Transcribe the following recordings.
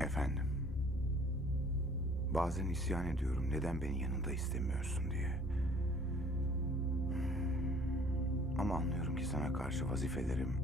Efendim. Bazen isyan ediyorum neden beni yanında istemiyorsun diye. Ama anlıyorum ki sana karşı vazifelerim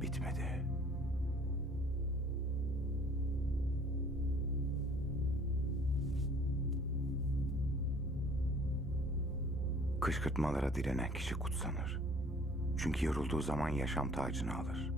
bitmedi. Kışkırtmalara direnen kişi kutsanır. Çünkü yorulduğu zaman yaşam tacını alır.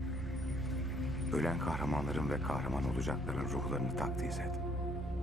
Ölen kahramanların ve kahraman olacakların ruhlarını takdis et.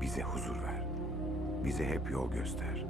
Bize huzur ver. Bize hep yol göster.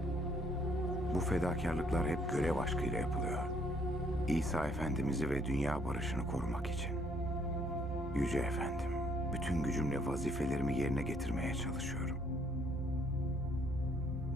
Bu fedakarlıklar hep görev aşkıyla yapılıyor. İsa Efendimiz'i ve dünya barışını korumak için. Yüce Efendim, bütün gücümle vazifelerimi yerine getirmeye çalışıyorum.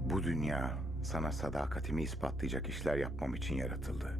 Bu dünya sana sadakatimi ispatlayacak işler yapmam için yaratıldı.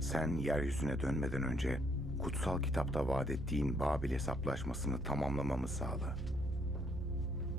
Sen yeryüzüne dönmeden önce kutsal kitapta vaat ettiğin Babil hesaplaşmasını tamamlamamı sağla.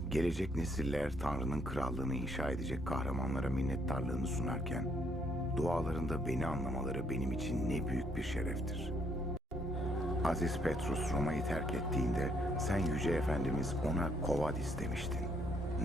Gelecek nesiller Tanrı'nın krallığını inşa edecek kahramanlara minnettarlığını sunarken, dualarında beni anlamaları benim için ne büyük bir şereftir. Aziz Petrus Roma'yı terk ettiğinde sen Yüce Efendimiz ona Kovadis demiştin.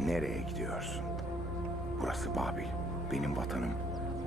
Nereye gidiyorsun? Burası Babil, benim vatanım.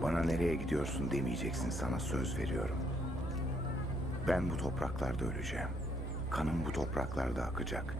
Bana nereye gidiyorsun demeyeceksin sana söz veriyorum. Ben bu topraklarda öleceğim. Kanım bu topraklarda akacak.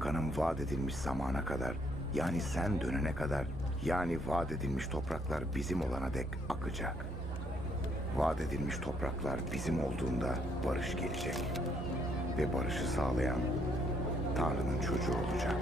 Kanım vaat edilmiş zamana kadar, yani sen dönene kadar, yani vaat edilmiş topraklar bizim olana dek akacak. Vaat edilmiş topraklar bizim olduğunda barış gelecek. Ve barışı sağlayan Tanrı'nın çocuğu olacak.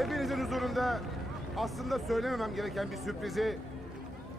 Hepinizin huzurunda aslında söylememem gereken bir sürprizi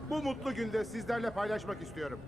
bu mutlu günde sizlerle paylaşmak istiyorum.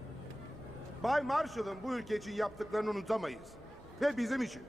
Bay Marshall'ın bu ülke için yaptıklarını unutamayız. Ve bizim için.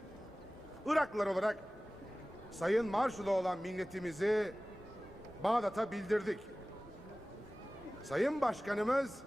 Iraklılar olarak Sayın Marshall'a olan minnetimizi Bağdat'a bildirdik. Sayın Başkanımız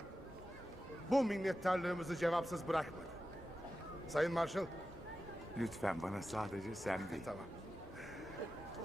bu minnettarlığımızı cevapsız bırakmadı. Sayın Marshall, Lütfen bana sadece sen değil. Tamam.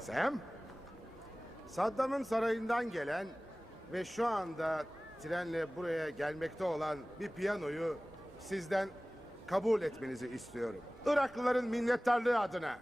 Sam, Saddam'ın sarayından gelen ve şu anda trenle buraya gelmekte olan bir piyanoyu sizden kabul etmenizi istiyorum. Iraklıların minnettarlığı adına.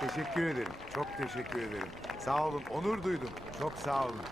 Teşekkür ederim. Çok teşekkür ederim. Sağ olun. Onur duydum. Çok sağ olun.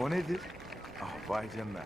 O nedir? Ah vay canına.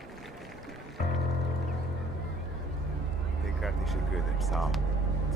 Tekrar teşekkür ederim. Sağ olun.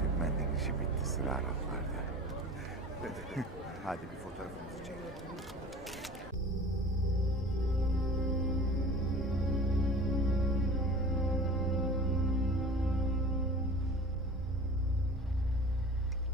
Türkmenlerin işi bitti sıra Araplarda. Hadi bir fotoğrafımızı çekelim.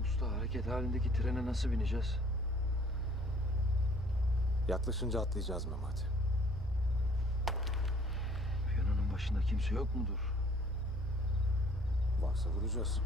Usta hareket halindeki trene nasıl bineceğiz? Yaklaşınca atlayacağız Memati. Piyanonun başında kimse yok mudur? Varsa vuracağız.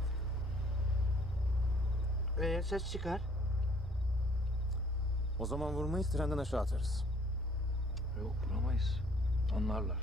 Ee, ses çıkar. O zaman vurmayız trenden aşağı atarız. Yok bulamayız. Anlarlar.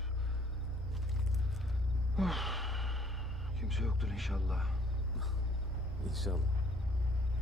Uf. Kimse yoktur inşallah. İnşallah.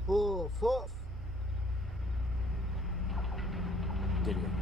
Of of. Geliyor.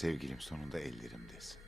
Sevgilim sonunda ellerimdesin.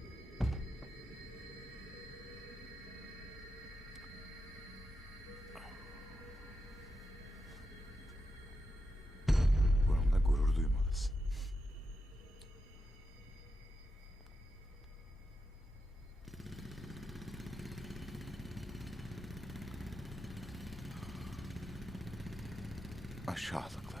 Aşağılıklar.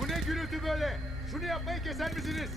Bu ne gürültü böyle? Şunu yapmayı keser misiniz?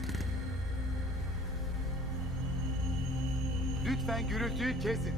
Lütfen gürültüyü kesin.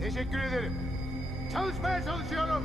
Teşekkür ederim. Çalışmaya çalışıyorum.